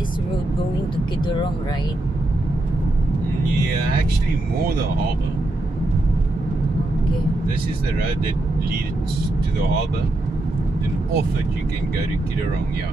is road going to Kidurong, right? Yeah, actually more the harbour. Okay. This is the road that leads to the harbour. Then off it you can go to Kidurong, yeah.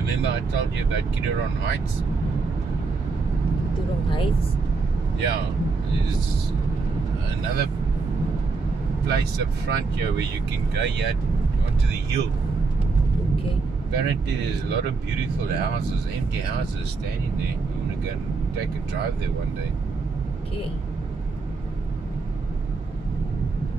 Remember I told you about Kidurong Heights? Kidurong Heights. Yeah, it's another place up front here where you can go yet onto the hill. Okay. Apparently, there's a lot of beautiful houses, empty houses standing there. I want to go and take a drive there one day. Okay.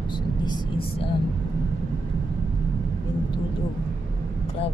So this is um Club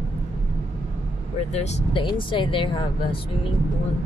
where there's the inside there have a swimming pool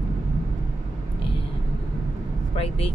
private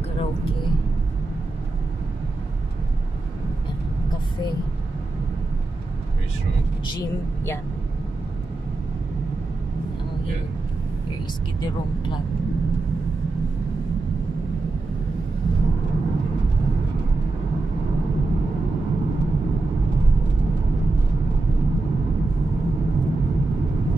karaoke. Cafe. Restaurant. gym yeah. Now here. Here is Kidurong Club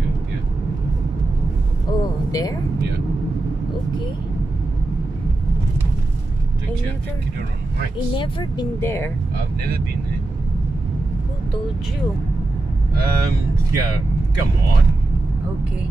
Good, yeah. oh there? Yeah. okay. I you never- I never been there. I've never been there. who told you? Um, yeah, come on. okay